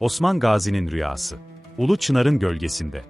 Osman Gazi'nin rüyası. Ulu Çınar'ın gölgesinde.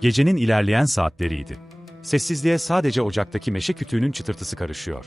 Gecenin ilerleyen saatleriydi. Sessizliğe sadece ocaktaki meşe kütüğünün çıtırtısı karışıyor.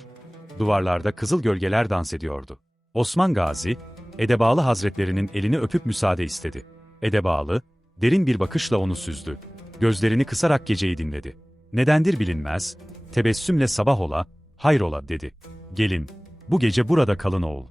Duvarlarda kızıl gölgeler dans ediyordu. Osman Gazi, Edebalı Hazretlerinin elini öpüp müsaade istedi. Edebalı, derin bir bakışla onu süzdü. Gözlerini kısarak geceyi dinledi. Nedendir bilinmez, tebessümle sabah ola, hayrola dedi. Gelin, bu gece burada kalın oğul.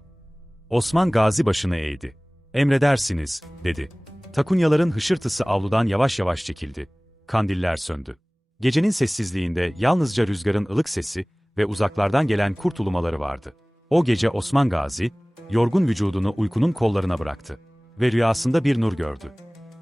Osman Gazi başını eğdi. Emredersiniz, dedi. Takunyaların hışırtısı avludan yavaş yavaş çekildi. Kandiller söndü. Gecenin sessizliğinde yalnızca rüzgarın ılık sesi ve uzaklardan gelen kurt ulumaları vardı. O gece Osman Gazi, yorgun vücudunu uykunun kollarına bıraktı. Ve rüyasında bir nur gördü.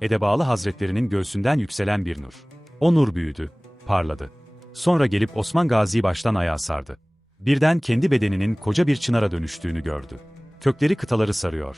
Edebalı Hazretlerinin göğsünden yükselen bir nur. O nur büyüdü, parladı. Sonra gelip Osman Gazi'yi baştan ayağa sardı. Birden kendi bedeninin koca bir çınara dönüştüğünü gördü. Kökleri kıtaları sarıyor.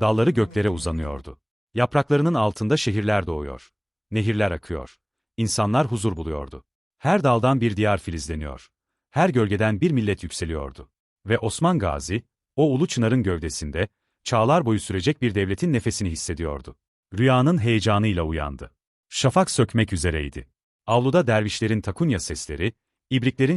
Dalları göklere uzanıyordu. Yapraklarının altında şehirler doğuyor. Nehirler akıyor. İnsanlar huzur buluyordu. Her daldan bir diyar filizleniyor. Her gölgeden bir millet yükseliyordu. Ve Osman Gazi, o ulu çınarın gövdesinde, çağlar boyu sürecek bir devletin nefesini hissediyordu. Rüyanın heyecanıyla uyandı. Şafak sökmek üzereydi. Avluda dervişlerin takunya sesleri, ibriklerin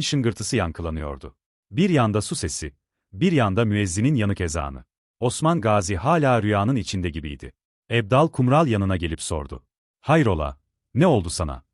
şıngırtısı yankılanıyordu. Bir yanda su sesi, bir yanda müezzinin yanık ezanı. Osman Gazi hala rüyanın içinde gibiydi. Ebdal Kumral yanına gelip sordu. Hayrola, ne oldu sana?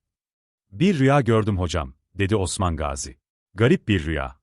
Bir rüya gördüm hocam, dedi Osman Gazi. Garip bir rüya.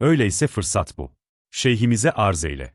Öyleyse fırsat bu. Şeyhimize arz eyle.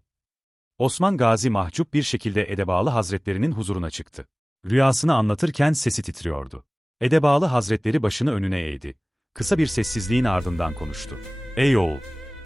Osman Gazi mahcup bir şekilde Edebalı Hazretlerinin huzuruna çıktı. Rüyasını anlatırken sesi titriyordu. Edebalı Hazretleri başını önüne eğdi. Kısa bir sessizliğin ardından konuştu. Ey oğul,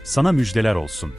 sana müjdeler olsun,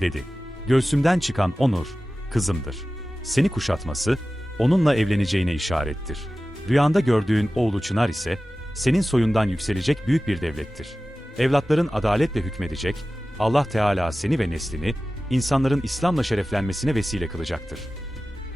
dedi. Göğsümden çıkan o nur, kızımdır. Seni kuşatması, onunla evleneceğine işarettir. Rüyanda gördüğün oğlu Çınar ise, senin soyundan yükselecek büyük bir devlettir. Evlatların adaletle hükmedecek, Allah Teala seni ve neslini, insanların İslam'la şereflenmesine vesile kılacaktır.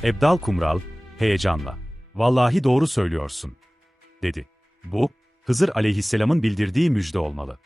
Ebdal Kumral, heyecanla, vallahi doğru söylüyorsun, dedi. Bu, Hızır aleyhisselamın bildirdiği müjde olmalı.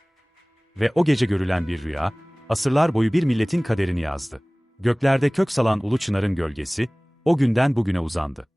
Ve o gece görülen bir rüya, asırlar boyu bir milletin kaderini yazdı. Göklerde kök salan Ulu Çınar'ın gölgesi, o günden bugüne uzandı.